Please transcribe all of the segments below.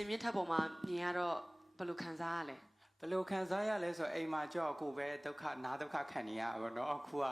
င်မြင့်ထပ်ပေါ်မှာမြင်ရတော့ဘယ်လိုခံစားရလဲဘယ်လိုခံစားရလဲဆိုတော့အိမ်မှာကြောက်ကိုပဲဒုက္ခနာဒုက္ခခံနေရပါတော့နော်အခုက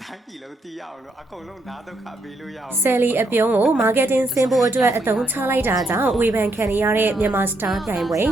တိုင်းပြည်လုံးတီးရအောင်လို့အကုန်လုံးနာဒုက္ခပေးလို့ရအောင်ဆယ်လီအပြုံးကို marketing ဆင်ဖို့အတွက်အသုံးချလိုက်တာကြောင့်ဝေဖန်ခံရတဲ့မြန်မာစတာပြိုင်ပွဲ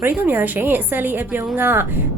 ပရိသတ်များရှင်ဆယ်လီအပြုံးက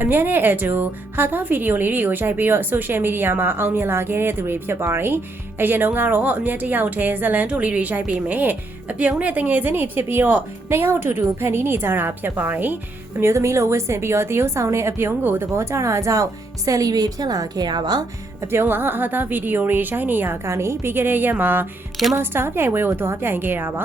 အမြဲနဲ့အတူဟာသဗီဒီယိုလေးတွေကိုရိုက်ပြီးတော့ social media မှာအောင်မြင်လာခဲ့တဲ့သူတွေဖြစ်ပါတယ်။အရင်တုန်းကတော့အမြဲတယောက်တည်းဇလန်တူလေးတွေရိုက်ပေးမယ်။ အပြုံးနဲ့တငယ်ချင်းတွေဖြစ်ပြီးတော့နှစ်ယောက်အတူတူဖန်တီးနေကြတာဖြစ်ပါတယ်။အမျိုးသမီးလိုဝတ်ဆင်ပြီးတော့တရုပ်ဆောင်တဲ့အပြုံးကိုသဘောကျတာကြောင့်ဆယ်လီတွေဖြစ်လာခဲ့တာပါ။အပြုံးကဟာသာဗီဒီယိုတွေရိုက်နေရကနေပြီးခဲ့တဲ့ရက်မှာမြန်မာစတာပြိုင်ပွဲကိုသွားပြိုင်ခဲ့တာပါ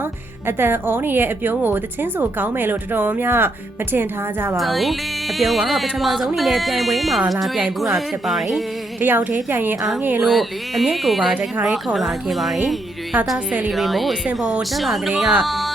။အတန်အောနေတဲ့အပြုံးကိုတချင်းဆိုကောင်းမယ်လို့တော်တော်များမထင်ထားကြပါဘူး။အပြုံးကပထမဆုံးအနေနဲ့ပြိုင်ပွဲမှာလာပြိုင်ဘူးတာဖြစ်ပါတယ်။တ ယောက်တည်းပြိုင်ရင်အားငယ်လို့အမျက်ကိုပါတခါလေးခေါ်လာခဲ့ပါတယ်။ဟာသာဆယ်လီတွေမို့စင်ပေါ်တက်လာကလေးက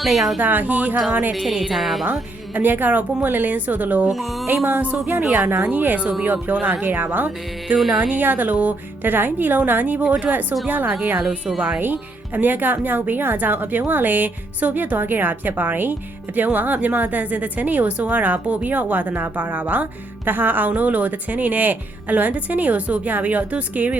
နှစ်ယောက်သားဟီဟာဟာနဲ့ဖြစ်နေကြတာပါ။ အမျက်ကတော့ပုံမွင့်လင်းလင်းဆိုသလိုအိမ်မှာဆိုပြနေတာနားကြီးတယ်ဆိုပြီးတော့ပြောလာခဲ့တာပါ။သူနားကြီးရသလိုတတိုင်းပြည်လုံးနားကြီးဖို့အတွက်ဆိုပြလာခဲ့ရလို့ဆိုပါတယ်။အမျက်ကအမြောက်ပေးတာကြောင့်အပြုံးကလည်းဆိုပြစ်သွားခဲ့တာဖြစ်ပါတယ်။အပြုံးကမြန်မာတန်စင်တချင်းတွေကိုဆိုရတာပို့ပြီးတော့ဝါသနာပါတာပါ။တဟာအောင်တို့လိုတချင်းတွေနဲ့အလွမ်းတချင်းတွေကိုဆိုပြပြီးတော့သူ့စကေးတွေ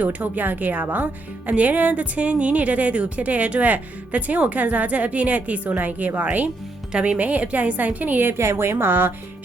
ကိုထုတ်ပြခဲ့တာပါ။အမြဲတမ်းတချင်းညီးနေတတ်တဲ့သူဖြစ်တဲ့အတွက်တချင်းကိုခန်းစားချက်အပြည့်နဲ့တည်ဆိုနိုင်ခဲ့ပါတယ်။ ဒါပေမဲ့အပြိုင်ဆိုင်ဖြစ်နေတဲ့ပြိုင်ပွဲမှာ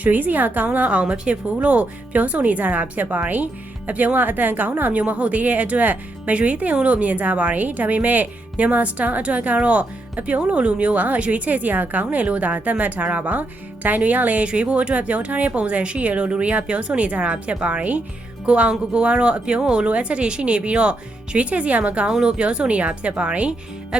ရွေးစရာကောင်းလောက်အောင်မဖြစ်ဘူးလို့ပြောဆိုနေကြတာဖြစ်ပါတယ်။အပြုံးကအတန်ကောင်းတာမျိုးမဟုတ်သေးတဲ့အတွက်မရွေးသင့်ဘူးလို့မြင်ကြပါတယ်။ဒါပေမဲ့မြန်မာစတာအတွက်ကတော့အပြုံးလိုလူမျိုးကရွေးချယ်စရာကောင်းတယ်လို့သာသတ်မှတ်ထားတာပါ။ဒိုင်တွေကလည်းရွေးဖို့အတွက်ပြောထားတဲ့ပုံစံရှိရလို့လူတွေကပြောဆိုနေကြတာဖြစ်ပါတယ်။ ကိုအောင်ကိုကိုကတော့အပြုံးကိုလိုအပ်ချက်တွေရှိနေပြီးတော့ရွေးချယ်စရာမကောင်းလို့ပြောဆိုနေတာဖြစ်ပါတယ်။အ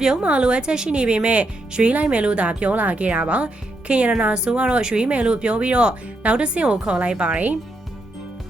ပြုံးမှာလိုအပ်ချက်ရှိနေပေမဲ့ရွေးလိုက်မယ်လို့သာပြောလာခဲ့တာပါ။ခင်ရတနာဆိုကတော့ရွေးမယ်လို့ပြောပြီးတော့နောက်တစ်ဆင့်ကိုခေါ်လိုက်ပါတယ်။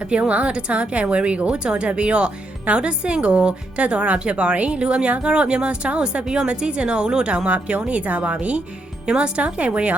အပြုံးကတခြားပြိုင်ပွဲတွေကိုကြော်တက်ပြီးတော့နောက်တစ်ဆင့်ကိုတက်သွားတာဖြစ်ပါတယ်လူအများကတော့မြန်မာစတာကိုဆက်ပြီးတော့မကြည့်ကျင်တော့ဘူးလို့တောင်မှပြောနေကြပါပြီ မြန်မာစတာပြိုင်ပွဲက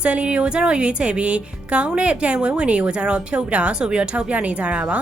ဆယ်လီတွေကိုကျတော့ရွေးချယ်ပြီးကောင်းတဲ့ပြိုင်ပွဲဝင်တွေကိုကျတော့ဖြုတ်တာဆိုပြီးတော့ထောက်ပြနေကြတာပါ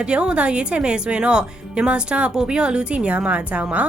အပြုံးကိုသာရွေးချယ်မယ်ဆိုရင်တော့မြန်မာစတာပို့ပြီးတော့လူကြည့်များမှာအကြောင်းပါ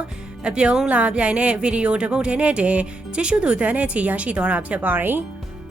အပြုံးလာပြိုင်တဲ့ဗီဒီယိုတစ်ပုတ်ထဲနဲ့တင်ကြည့်ရှုသူတန်းနဲ့ချီရရှိသွားတာဖြစ်ပါတယ်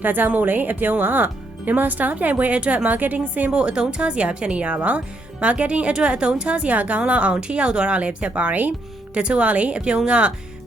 ဒါကြောင့်မို့လဲအပြုံးကမြန်မာစတာပြိုင်ပွဲအတွက် marketing ဆင်းဖို့အသုံးချစရာဖြစ်နေတာပါ။ marketing အတွက်အသုံးချစရာကောင်းလောက်အောင်ထိရောက်သွားတာလည်းဖြစ်ပါတယ်။တချို့ကလည်းအပြုံးက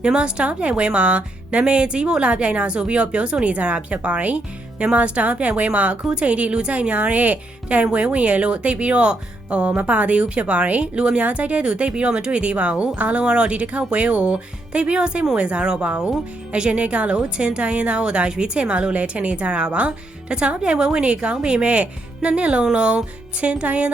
မြန်မာစတာပြိုင်ပွဲမှာနာမည်ကြီးဖို့လာပြိုင်တာဆိုပြီးတော့ပြောဆိုနေကြတာဖြစ်ပါတယ်။မြန်မာစတာပြိုင်ပွဲမှာအခုချိန်ထိလူကြိုက်များတဲ့ပြိုင်ပွဲဝင်ရလို့တိတ်ပြီးတော့ ဟောမပါသေးဘူးဖြစ်ပါတယ်။လူအများကြိုက်တဲ့သူတိတ်ပြီးတော့မတွေ့သေးပါဘူး။အားလုံးကတော့ဒီတစ်ခေါက်ပွဲကိုတိတ်ပြီးတော့စိတ်မဝင်စားတော့ပါဘူး။အရင်ကလို့ချင်းတိုင်းရင်းသားတို့သာရွေးချယ်မှလို့လည်းထင်နေကြတာပါ။တခြားပြိုင်ပွဲဝင်တွေကောင်းပေမဲ့နှစ်နှစ်လုံးလုံးချင်းတိုင်းရင်း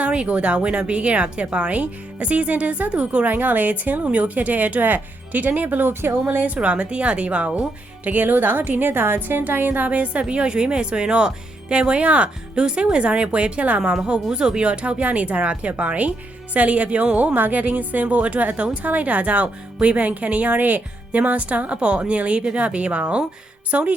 သားတွေကိုသာဝင်နှပေးခဲ့တာဖြစ်ပါတယ်။အစီအစဉ်တင်ဆက်သူကိုရိုင်းကလည်းချင်းလူမျိုးဖြစ်တဲ့အတွက်ဒီတစ်နှစ်ဘလို့ဖြစ်အောင်မလဲဆိုတာမသိရသေးပါဘူး။တကယ်လို့သာဒီနှစ်သာချင်းတိုင်းရင်းသားပဲဆက်ပြီးတော့ရွေးမယ်ဆိုရင်တော့ ပြိုင်ပွဲကလူစိတ်ဝင်စားတဲ့ပွဲဖြစ်လာမှာမဟုတ်ဘူးဆိုပြီးတော့ထောက်ပြနေကြတာဖြစ်ပါတယ်။ဆယ်လီအပြုံးကို marketing ဆင်းဖို့အတွက်အသုံးချလိုက်တာကြောင့်ဝေဖန်ခံနေရတဲ့မြန်မာစတာအပေါ်အမြင်လေးပြပြပေးပါအောင်။ဆုံးထိ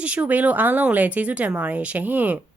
ကြည့်ရှုပေးလို့အားလုံးကိုလည်းကျေးဇူးတင်ပါတယ်ရှင်။